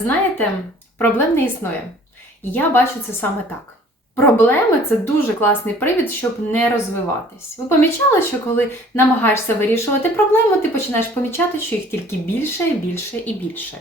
Знаєте, проблем не існує. Я бачу це саме так. Проблеми це дуже класний привід, щоб не розвиватись. Ви помічали, що коли намагаєшся вирішувати проблему, ти починаєш помічати, що їх тільки більше, більше і більше.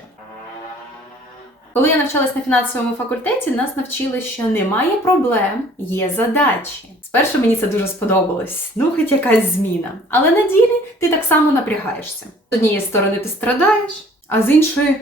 Коли я навчалась на фінансовому факультеті, нас навчили, що немає проблем, є задачі. Спершу мені це дуже сподобалось. Ну, хоч якась зміна. Але на ділі ти так само напрягаєшся. З однієї сторони ти страдаєш, а з іншої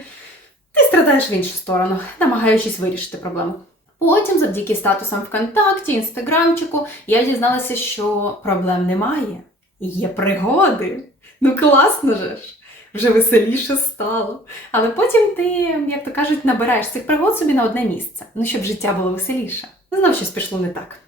ти страдаєш в іншу сторону, намагаючись вирішити проблему. Потім, завдяки статусам ВКонтакті, інстаграмчику, я дізналася, що проблем немає. Є пригоди. Ну класно же ж! Вже веселіше стало. Але потім ти, як то кажуть, набираєш цих пригод собі на одне місце, ну щоб життя було веселіше. Знов щось пішло не так.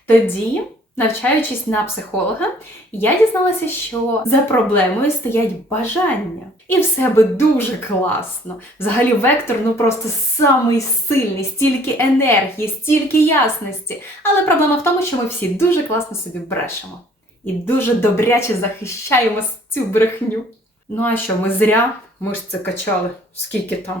Тоді, навчаючись на психолога, я дізналася, що за проблемою стоять бажання. І в себе дуже класно. Взагалі, вектор ну просто самий сильний, стільки енергії, стільки ясності. Але проблема в тому, що ми всі дуже класно собі брешемо і дуже добряче захищаємо цю брехню. Ну а що, ми зря мишці качали скільки там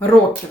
років,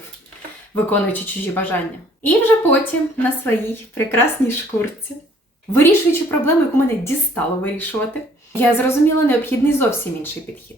виконуючи чужі бажання. І вже потім на своїй прекрасній шкурці, вирішуючи проблему, яку мене дістало вирішувати, я зрозуміла необхідний зовсім інший підхід.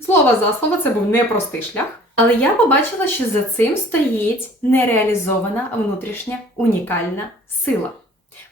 Слово за слово, це був непростий шлях. Але я побачила, що за цим стоїть нереалізована внутрішня унікальна сила.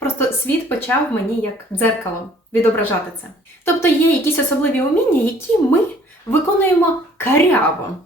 Просто світ почав мені як дзеркало відображати це. Тобто є якісь особливі уміння, які ми виконуємо каряво,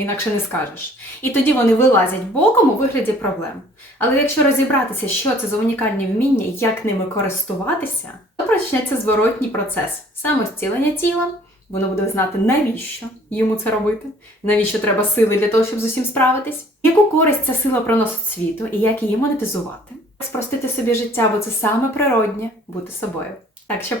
інакше не скажеш. І тоді вони вилазять боком у вигляді проблем. Але якщо розібратися, що це за унікальні вміння, як ними користуватися, то почнеться зворотній процес самостілення тіла. Воно буде знати, навіщо йому це робити, навіщо треба сили для того, щоб з усім справитись, яку користь ця сила приносить світу і як її монетизувати, спростити собі життя, бо це саме природнє бути собою. Так що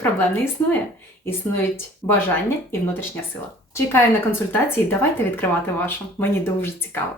проблем не існує. Існують бажання і внутрішня сила. Чекаю на консультації, давайте відкривати вашу. Мені дуже цікаво.